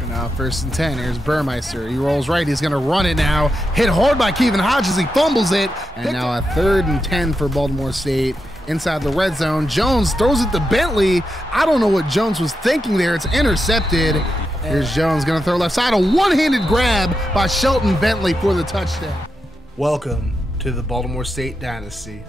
So now first and 10. Here's Burmeister. He rolls right. He's going to run it now. Hit hard by Kevin Hodges. He fumbles it. And now a third and 10 for Baltimore State inside the red zone. Jones throws it to Bentley. I don't know what Jones was thinking there. It's intercepted. Here's Jones going to throw left side. A one handed grab by Shelton Bentley for the touchdown. Welcome to the Baltimore State Dynasty.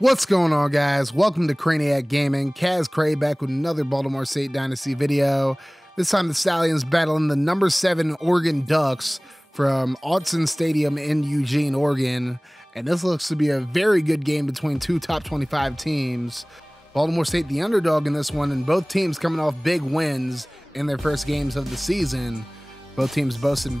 What's going on, guys? Welcome to Craniac Gaming. Caz Cray back with another Baltimore State Dynasty video. This time, the Stallions battling the number seven Oregon Ducks from Autzen Stadium in Eugene, Oregon. And this looks to be a very good game between two top 25 teams. Baltimore State, the underdog in this one, and both teams coming off big wins in their first games of the season. Both teams boasting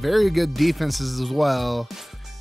very good defenses as well.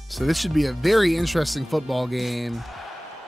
So, this should be a very interesting football game.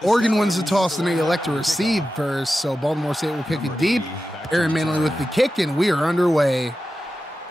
Oregon wins the toss and they elect to receive first, so Baltimore State will kick it deep. Aaron Manley with the kick, and we are underway.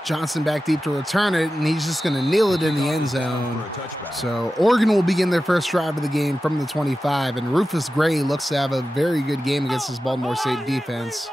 Johnson back deep to return it, and he's just going to nail it in the end zone. So Oregon will begin their first drive of the game from the 25, and Rufus Gray looks to have a very good game against this Baltimore State defense.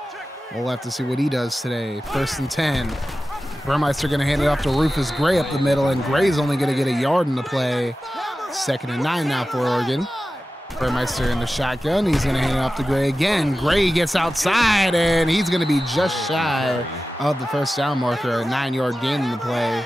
We'll have to see what he does today. First and 10. Burmeister going to hand it off to Rufus Gray up the middle, and Gray's only going to get a yard in the play. Second and nine now for Oregon. Burmeister in the shotgun. He's going to hand it off to Gray again. Gray gets outside, and he's going to be just shy of the first down marker. A nine-yard gain in the play.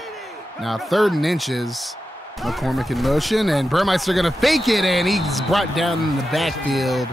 Now third and inches. McCormick in motion, and Burmeister going to fake it, and he's brought down in the backfield.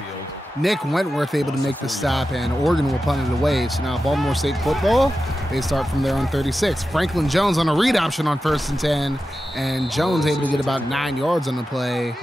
Nick Wentworth able to make the stop, and Oregon will punt it away. So now Baltimore State football, they start from their own 36. Franklin Jones on a read option on first and 10, and Jones able to get about nine yards on the play.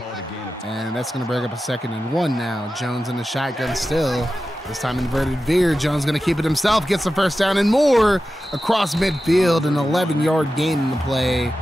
And that's going to break up a second and one now. Jones in the shotgun still. This time inverted veer. Jones going to keep it himself, gets the first down and more across midfield, an 11 yard gain in the play.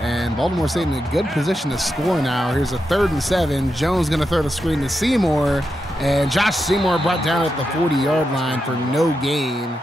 And Baltimore State in a good position to score now. Here's a third and seven. Jones going to throw the screen to Seymour. And Josh Seymour brought down at the 40 yard line for no gain.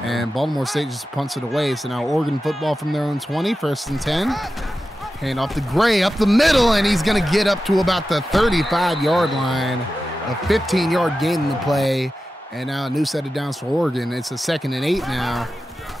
And Baltimore State just punts it away. So now Oregon football from their own 20, first and 10. Hand off to Gray up the middle, and he's going to get up to about the 35 yard line. A 15 yard gain in the play. And now a new set of downs for Oregon. It's a second and eight now.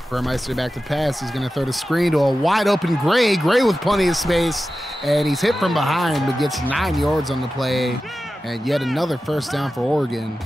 Burmeister back to pass. He's going to throw the screen to a wide open Gray. Gray with plenty of space, and he's hit from behind, but gets nine yards on the play. And yet another first down for Oregon.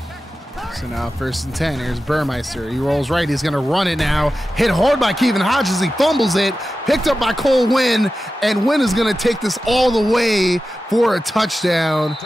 So now first and 10. Here's Burmeister. He rolls right. He's going to run it now. Hit hard by Kevin Hodges. He fumbles it. Picked up by Cole Wynn. And Wynn is going to take this all the way for a touchdown.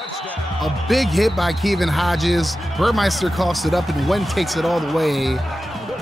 A big hit by Kevin Hodges. Burmeister coughs it up, and Wynn takes it all the way.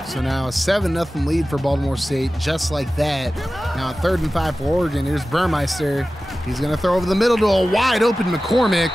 So now a 7 0 lead for Baltimore State, just like that. Now third and five for Oregon. Here's Burmeister. He's going to throw over the middle to a wide open McCormick.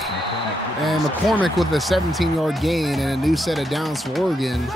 And McCormick with a 17 yard gain and a new set of downs for Oregon.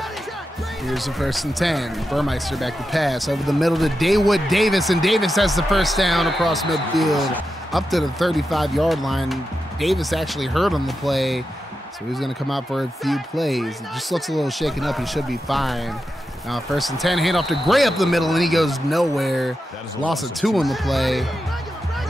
Here's the first and 10. Burmeister back to pass over the middle to Daywood Davis, and Davis has the first down across midfield up to the 35 yard line. Davis actually hurt on the play, so he's going to come out for a few plays. It just looks a little shaken up. He should be fine. Now, first and 10, handoff to Gray up the middle, and he goes nowhere. Loss of two on the play.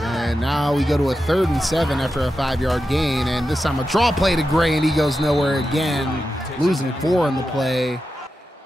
And now we go to a third and seven after a five yard gain. And this time a draw play to Gray, and he goes nowhere again, losing four on the play.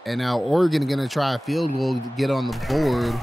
And now Oregon going to try a field goal to get on the board.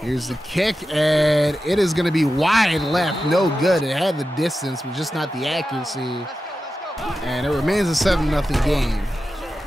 Here's the kick, and it is going to be wide left. No good. It had the distance, but just not the accuracy. And it remains a 7 0 game.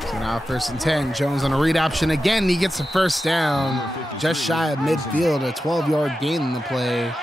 So now first and 10. Jones on a read option again. He gets the first down just shy of midfield. A 12 yard gain in the play.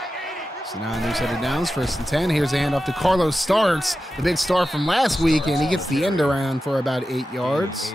So now a new set of downs, first and 10. Here's a handoff to Carlos Starks, the big star from last week, and he gets the end around for about eight yards.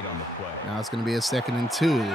Now it's going to be a second and two.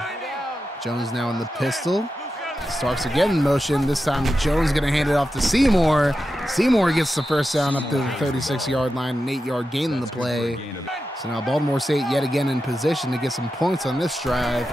Jones now in the pistol. Starks again in motion. This time Jones going to hand it off to Seymour. Seymour gets the first down up to the 36 yard line, an eight yard gain in the play. So now Baltimore State yet again in position to get some points on this drive.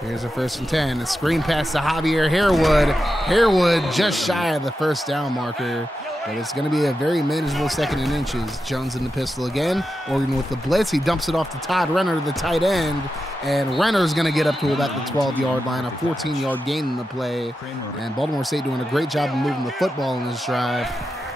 Here's a first and 10. A screen pass to Javier Harewood. Harewood just shy of the first down marker. But it's going to be a very manageable second and inches. Jones in the pistol again. Oregon with the blitz. He dumps it off to Todd Renner, the tight end. And Renner's going to get up to about the 12 yard line, a 14 yard gain in the play. And Baltimore State doing a great job of moving the football in this drive.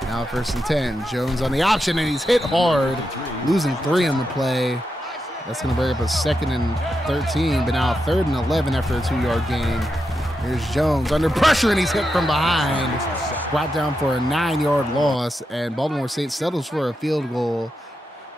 Now first and 10. Jones on the option, and he's hit hard, losing three on the play. That's going to bring up a second and 13, but now third and 11 after a two yard gain. Here's Jones under pressure, and he's hit from behind. Brought down for a nine yard loss, and Baltimore State settles for a field goal.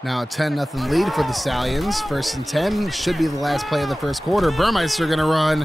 Now a 10 0 lead for the Stallions. First and 10 should be the last play of the first quarter. Burmeister going to run,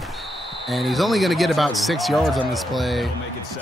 and he's only going to get about six yards on this play.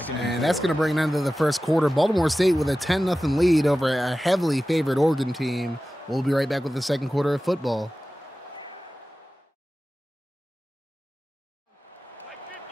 And that's going to bring an end to the first quarter. Baltimore State with a 10 0 lead over a heavily favored Oregon team. We'll be right back with the second quarter of football.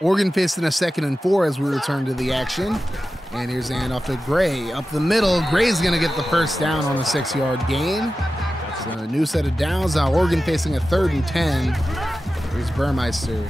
Oregon facing a second and four as we return to the action. And here's the handoff to Gray. Up the middle, Gray's going to get the first down on a six yard gain. So a new set of downs. Now Oregon facing a third and 10. Here's Burmeister.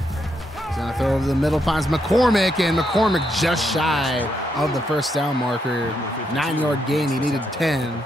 He's going to throw over the middle, finds McCormick, and McCormick just shy of the first down marker. Nine yard gain, he needed 10.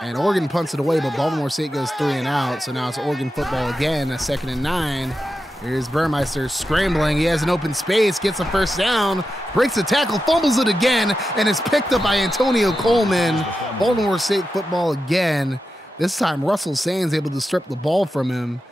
And Oregon punts it away, but Baltimore State goes three and out. So now it's Oregon football again, a second and nine. Here's Burmeister scrambling. He has an open space, gets a first down, breaks a tackle, fumbles it again, and is picked up by Antonio Coleman. Baltimore State football again. This time, Russell Sands able to strip the ball from him,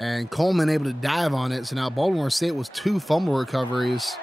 and Coleman able to dive on it. So now Baltimore State was two fumble recoveries.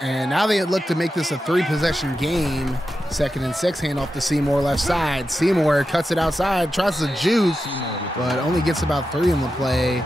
And now they look to make this a three possession game. Second and six, hand off to Seymour left side. Seymour cuts it outside, tries to juice, but only gets about three in the play.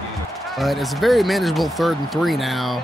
But it's a very manageable third and three now.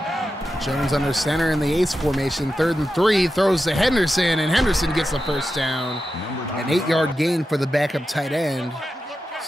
Jones under center in the ace formation. Third and three, throws to Henderson, and Henderson gets the first down. An eight yard gain for the backup tight end.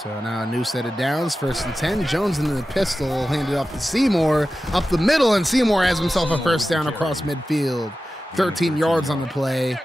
So now a new set of downs, first and 10. Jones into the pistol, handed off to Seymour, up the middle, and Seymour has himself a first down across midfield. 13 yards on the play.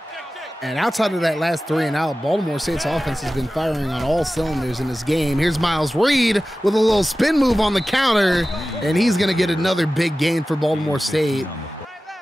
And outside of that last three and out, Baltimore State's offense has been firing on all cylinders in this game. Here's Miles Reed with a little spin move on the counter, and he's going to get another big gain for Baltimore State.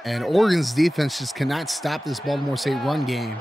And Oregon's defense just cannot stop this Baltimore State run game.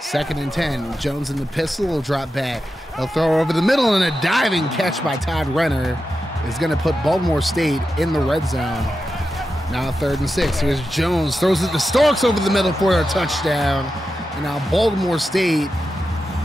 Second and 10. Jones in the pistol will drop back. He'll throw over the middle, and a diving catch by Todd Renner is going to put Baltimore State in the red zone. Now third and six. Here's Jones, throws it to Starks over the middle for a touchdown. And now Baltimore State,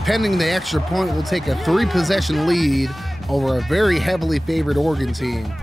pending the extra point, will take a three possession lead over a very heavily favored Oregon team.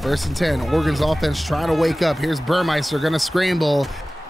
First and 10, Oregon's offense trying to wake up. Here's Burmeister going to scramble,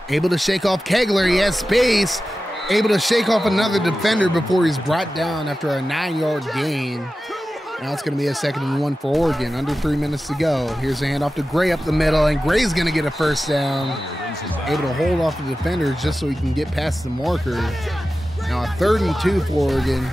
able to shake off Kegler. He has space, able to shake off another defender before he's brought down after a nine yard gain. Now it's going to be a second and one for Oregon. Under three minutes to go. Here's a handoff to Gray up the middle, and Gray's going to get a first down able to hold off the defender just so he can get past the marker. Now a third and two for Oregon.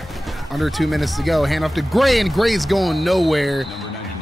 Under two minutes to go. Hand off to Gray, and Gray's going nowhere.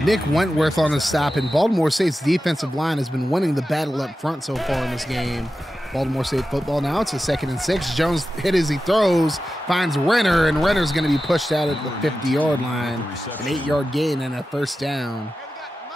Nick Wentworth on the stop, and Baltimore State's defensive line has been winning the battle up front so far in this game. Baltimore State football now. It's a second and six. Jones hit as he throws, finds Renner, and Renner's going to be pushed out at the 50 yard line. An eight yard gain and a first down.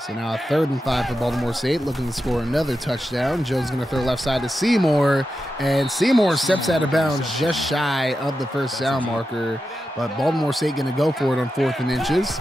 So now a third and five for Baltimore State, looking to score another touchdown. Jones going to throw left side to Seymour, and Seymour steps out of bounds just shy of the first down marker. But Baltimore State going to go for it on fourth and inches,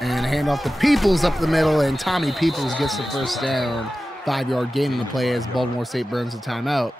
and hand off to Peoples up the middle, and Tommy Peoples gets the first down. Five yard gain in the play as Baltimore State burns the timeout.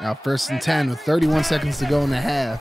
Now first and 10 with 31 seconds to go in the half.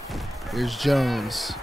Here's Jones.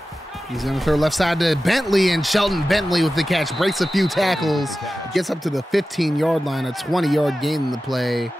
He's going to throw left side to Bentley, and Shelton Bentley with the catch breaks a few tackles, gets up to the 15 yard line, a 20 yard gain in the play.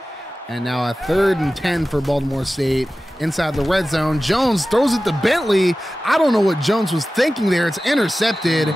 And now a third and 10 for Baltimore State inside the red zone. Jones throws it to Bentley. I don't know what Jones was thinking there. It's intercepted.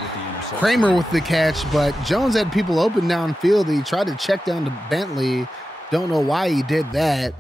Kramer with the catch, but Jones had people open downfield. He tried to check down to Bentley. Don't know why he did that,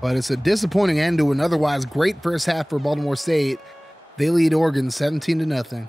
but it's a disappointing end to an otherwise great first half for Baltimore State. They lead Oregon 17 to nothing.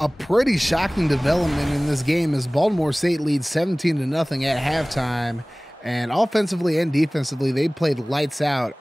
A pretty shocking development in this game as Baltimore State leads 17 to nothing at halftime. And offensively and defensively, they played lights out,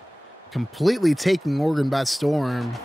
completely taking Oregon by storm.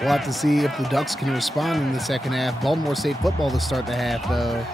We'll have to see if the Ducks can respond in the second half. Baltimore State football to start the half, though.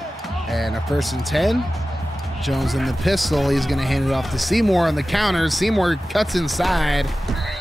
And a first and 10. Jones in the pistol. He's going to hand it off to Seymour on the counter. Seymour cuts inside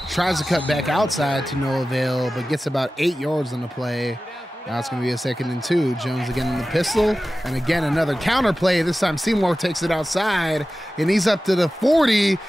Tries to cut back outside to no avail, but gets about eight yards on the play. Now it's going to be a second and two. Jones again in the pistol. And again, another counter play. This time Seymour takes it outside, and he's up to the 40.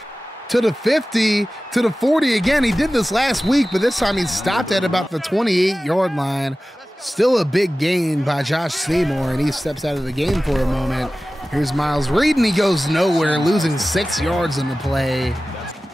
To the 50, to the 40 again. He did this last week, but this time he stopped at about the 28 yard line. Still a big gain by Josh Seymour, and he steps out of the game for a moment. Here's Miles Reed, and he goes nowhere, losing six yards in the play.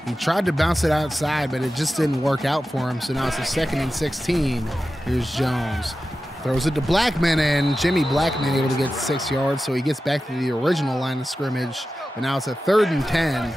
He tried to bounce it outside, but it just didn't work out for him. So now it's a second and 16. Here's Jones. Throws it to Blackman, and Jimmy Blackman able to get six yards, so he gets back to the original line of scrimmage. But now it's a third and 10.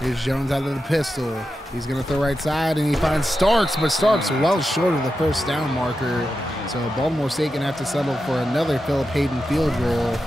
Here's Jones out of the pistol. He's going to throw right side, and he finds Starks, but Starks well short of the first down marker. So Baltimore State going to have to settle for another Philip Hayden field goal.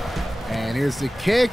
And here's the kick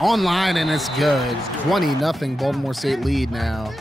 online, and it's good. 20 nothing Baltimore State lead now.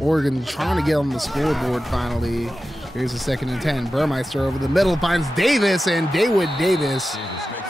Oregon trying to get on the scoreboard finally. Here's a second and 10. Burmeister over the middle finds Davis, and Daewood Davis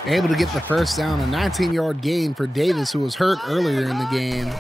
able to get the first down. A 19 yard gain for Davis, who was hurt earlier in the game.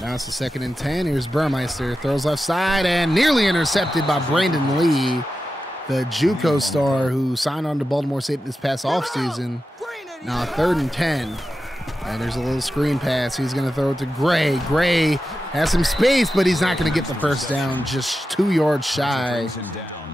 Now it's the second and 10. Here's Burmeister. Throws left side and nearly intercepted by Brandon Lee, the Juco star who signed on to Baltimore State this past offseason. Now third and 10. And there's a little screen pass. He's going to throw it to Gray. Gray has some space, but he's not going to get the first down, just two yards shy.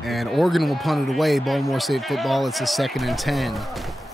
And Oregon will punt it away. Baltimore State football, it's a second and 10.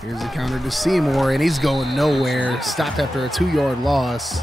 Here's the counter to Seymour, and he's going nowhere. Stopped after a two-yard loss.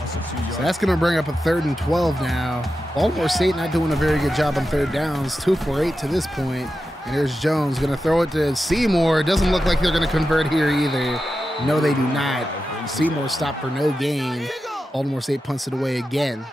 So that's going to bring up a third and 12 now. Baltimore State not doing a very good job on third downs. Two for eight to this point. And here's Jones going to throw it to Seymour. Doesn't look like they're going to convert here either. No, they do not. Seymour stopped for no gain. Baltimore State punts it away again.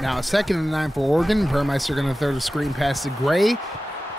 Now, a second and nine for Oregon. Burmeister going to throw the screen pass to Gray.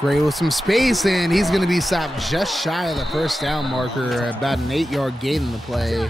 Gray with some space, and he's going to be stopped just shy of the first down marker, about an eight yard gain in the play.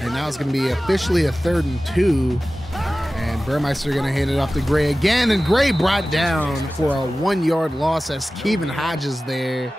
And now it's going to be officially a third and two. And Burmeister going to hand it off to Gray again, and Gray brought down for a one yard loss as Kevin Hodges there.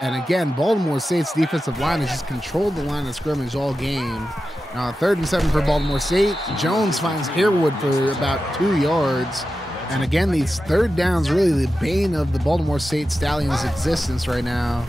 And again, Baltimore State's defensive line has just controlled the line of scrimmage all game. Now, third and seven for Baltimore State. Jones finds Harewood for about two yards. And again, these third downs really the bane of the Baltimore State Stallions' existence right now.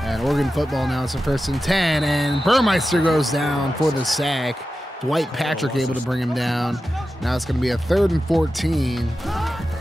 And Oregon football now it's a first and 10, and Burmeister goes down for the sack. Dwight Patrick able to bring him down. Now it's going to be a third and 14.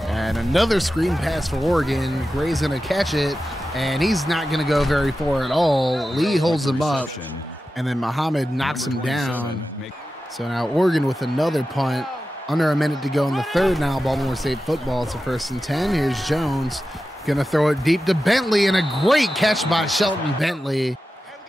And another screen pass for Oregon. Gray's going to catch it, and he's not going to go very far at all. Lee holds him up, and then Muhammad knocks him down. So now Oregon with another punt. Under a minute to go in the third now. Baltimore State football. It's a first and 10. Here's Jones. Going to throw it deep to Bentley, and a great catch by Shelton Bentley.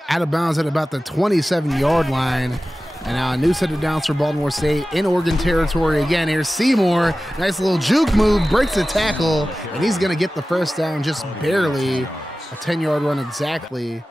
Out of bounds at about the 27 yard line. And now a new set of downs for Baltimore State in Oregon territory again. Here's Seymour. Nice little juke move, breaks the tackle, and he's going to get the first down just barely. A 10 yard run exactly.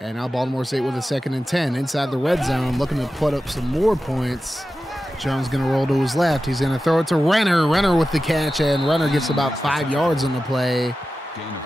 And now Baltimore State with a second and 10 inside the red zone, looking to put up some more points. Jones going to roll to his left. He's going to throw it to Renner. Renner with the catch, and Renner gets about five yards on the play.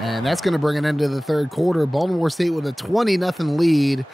And that's going to bring it into the third quarter. Baltimore State with a 20 nothing lead,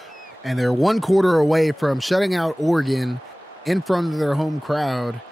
and they're one quarter away from shutting out Oregon in front of their home crowd.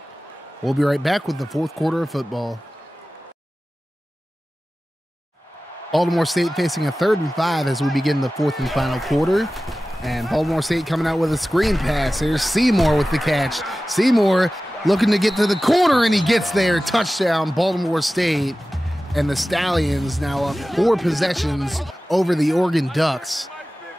We'll be right back with the fourth quarter of football. Baltimore State facing a third and five as we begin the fourth and final quarter. And Baltimore State coming out with a screen pass. Here's Seymour with the catch. Seymour looking to get to the corner, and he gets there. Touchdown, Baltimore State. And the Stallions now up four possessions over the Oregon Ducks.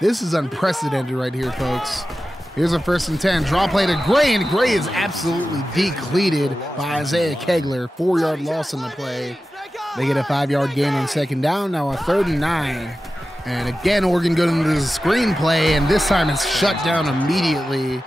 This is unprecedented right here, folks. Here's a first and 10. Draw play to Gray, and Gray is absolutely decleated by Isaiah Kegler. Four yard loss in the play. They get a five yard gain on second down. Now a third and nine. And again, Oregon going into the screenplay, and this time it's shut down immediately.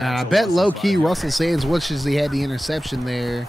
And I bet low key Russell Sands wishes he had the interception there.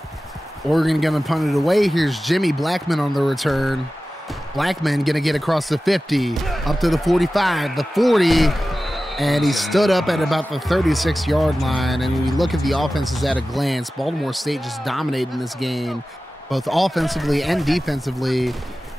Oregon going to punt it away. Here's Jimmy Blackman on the return. Blackman going to get across the 50, up to the 45, the 40, and he stood up at about the 36 yard line. And we look at the offenses at a glance, Baltimore State just dominating this game, both offensively and defensively.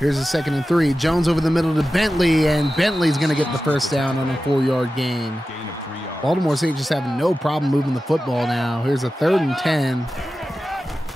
Here's a second and three. Jones over the middle to Bentley, and Bentley's going to get the first down on a four yard gain. Baltimore State just having no problem moving the football now. Here's a third and 10.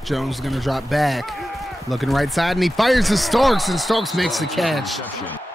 Jones is going to drop back. Looking right side, and he fires to Starks, and Starks makes the catch.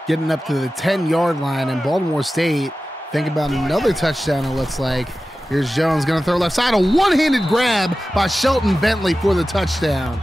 Getting up to the 10 yard line, and Baltimore State think about another touchdown, it looks like. Here's Jones going to throw left side. A one handed grab by Shelton Bentley for the touchdown.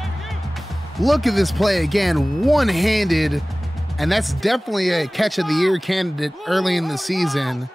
Look at this play again, one handed. And that's definitely a catch of the year candidate early in the season.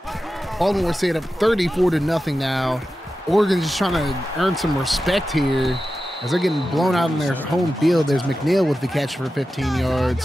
Baltimore State up 34 to nothing now. Oregon just trying to earn some respect here as they're getting blown out in their home field. There's McNeil with the catch for 15 yards.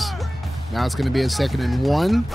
Now it's going to be a second and one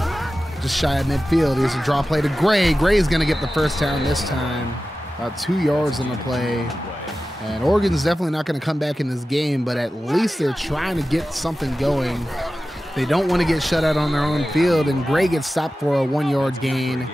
just shy of midfield. Here's a draw play to Gray. Gray is going to get the first down this time. About two yards on the play. And Oregon's definitely not going to come back in this game, but at least they're trying to get something going. They don't want to get shut out on their own field, and Gray gets stopped for a one yard gain.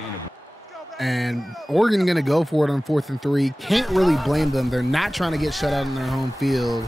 And Oregon going to go for it on fourth and three. Can't really blame them. They're not trying to get shut out on their home field.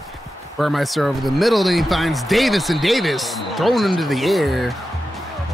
Burmeister over the middle, then he finds Davis, and Davis thrown into the air.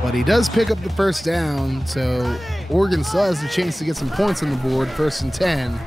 But he does pick up the first down, so Oregon still has a chance to get some points on the board, first and 10.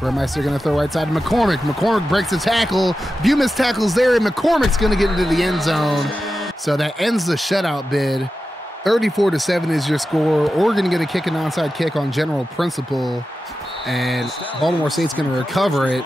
Burmeister going to throw right side to McCormick. McCormick breaks the tackle. Bumas tackles there, and McCormick's going to get into the end zone. So that ends the shutout bid. 34 to 7 is your score. Oregon going to kick an onside kick on general principle, and Baltimore State's going to recover it.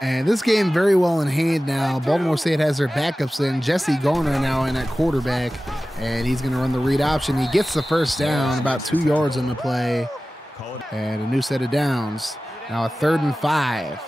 And this game very well in hand now. Baltimore State has their backups in. Jesse Garner now in at quarterback, and he's going to run the read option. He gets the first down, about two yards on the play, and a new set of downs. Now a third and five.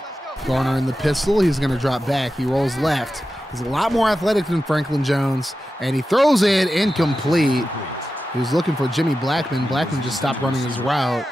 Garner in the pistol. He's going to drop back. He rolls left. He's a lot more athletic than Franklin Jones, and he throws it incomplete. He was looking for Jimmy Blackman. Blackman just stopped running his route.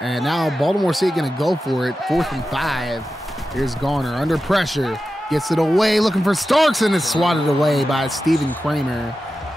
And now Baltimore State going to go for it. Fourth and five. Here's Garner under pressure. Gets it away, looking for Starks, and it's swatted away by Stephen Kramer.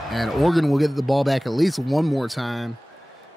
And Oregon will get the ball back at least one more time.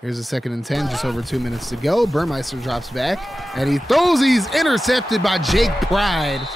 Here's a second and 10, just over two minutes to go. Burmeister drops back, and he throws. He's intercepted by Jake Pride.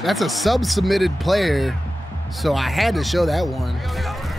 That's a sub-submitted player, so I had to show that one.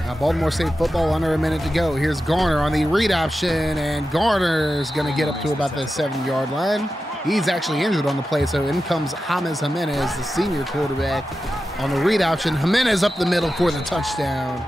Now Baltimore State football under a minute to go. Here's Garner on the read option, and Garner is going to get up to about the seven-yard line. He's actually injured on the play, so in comes James Jimenez, the senior quarterback, on the read option. Jimenez up the middle for the touchdown.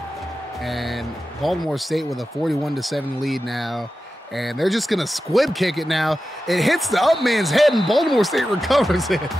And Baltimore State with a 41 to 7 lead now. And they're just going to squib kick it now. It hits the up man's head, and Baltimore State recovers it.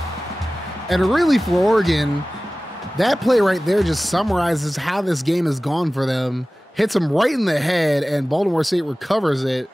And really, for Oregon, that play right there just summarizes how this game has gone for them. Hits them right in the head, and Baltimore State recovers it.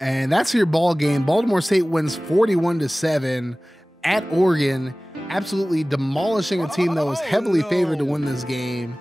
And that's your ball game. Baltimore State wins 41 to 7 at Oregon, absolutely demolishing a team that was heavily favored to win this game.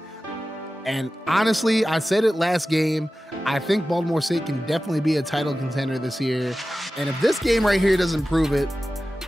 And honestly, I said it last game. I think Baltimore State can definitely be a title contender this year. And if this game right here doesn't prove it,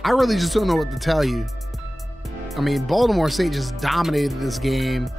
I really just don't know what to tell you. I mean, Baltimore State just dominated this game.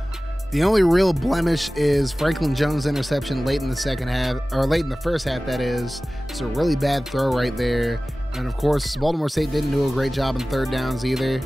The only real blemish is Franklin Jones' interception late in the second half, or late in the first half, that is. It's a really bad throw right there. And of course, Baltimore State didn't do a great job in third downs either.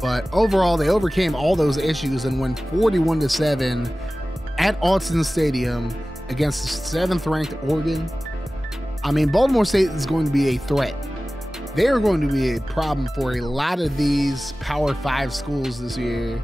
But overall, they overcame all those issues and went 41 to 7 at Autzen Stadium against the seventh ranked Oregon. I mean, Baltimore State is going to be a threat. They are going to be a problem for a lot of these Power Five schools this year.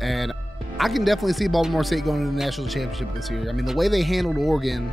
And I can definitely see Baltimore State going to the national championship this year. I mean, the way they handled Oregon,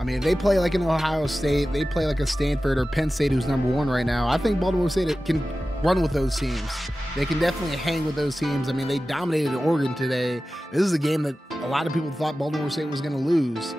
I mean, if they play like an Ohio State, they play like a Stanford or Penn State, who's number one right now. I think Baltimore State can run with those teams. They can definitely hang with those teams. I mean, they dominated Oregon today. This is a game that a lot of people thought Baltimore State was going to lose.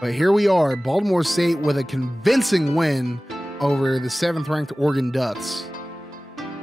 But here we are, Baltimore State with a convincing win over the seventh ranked Oregon Ducks.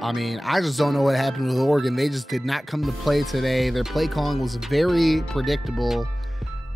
I mean, I just don't know what happened with Oregon. They just did not come to play today. Their play calling was very predictable,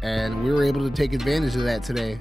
and we were able to take advantage of that today.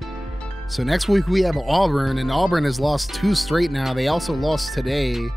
So next week we have Auburn, and Auburn has lost two straight now. They also lost today.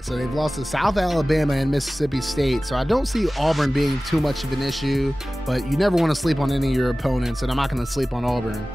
So they've lost to South Alabama and Mississippi State. So I don't see Auburn being too much of an issue, but you never want to sleep on any of your opponents, and I'm not going to sleep on Auburn.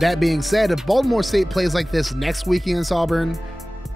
That being said, if Baltimore State plays like this next week against Auburn,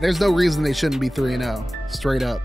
there's no reason they shouldn't be 3 0, straight up.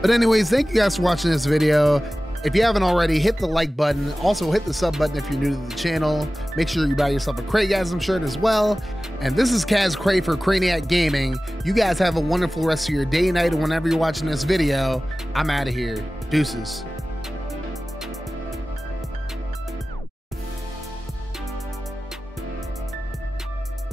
But, anyways, thank you guys for watching this video. If you haven't already, hit the like button. Also, hit the sub button if you're new to the channel. Make sure you buy yourself a Craygasm shirt as well. And this is Caz Cray for Craniac Gaming. You guys have a wonderful rest of your day, night, and whenever you're watching this video. I'm out of here. Deuces.